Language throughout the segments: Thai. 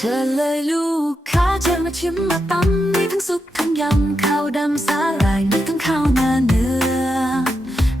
ชิญเลยลูกค้าเชิญมาชิมมาตำมีทั้งซุปทั้งยำข้าวดำสาหร่ายมีทั้งข้าวหน้าเนื้อ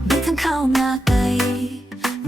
มีทั้งข้าวหน้าไก่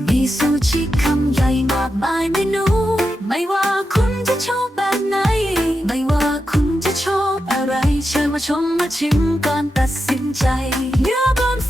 มีซูชิคำใหญ่มากมายเมนูไม่ว่าคุณจะชอบแบบไหน ไม่ว่าคุณจะชอบอะไร เชิญมาชมมาชิมก่อนตัดสินใจเนื้อบน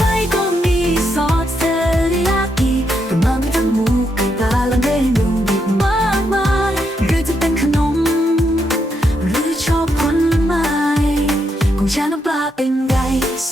กุ้งแช่น้ำปลาเป็นไง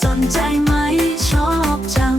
สนใจไหมชอบจัง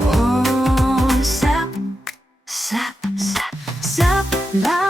โอ้แซ่บแซ่บแซ่บ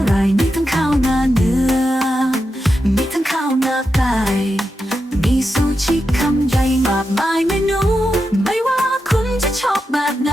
ดำสาหร่ายมีทั้งข้าวหน้าเนื้อ มีทั้งข้าวหน้าไก่มีซูชิคำใหญ่มากมายเมนู ไม่ว่าคุณจะชอบแบบไหน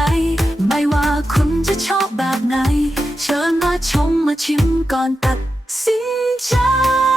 ไม่ว่าคุณจะชอบแบบไหน เชิญมาชมมาชิมก่อนตัดสินใจ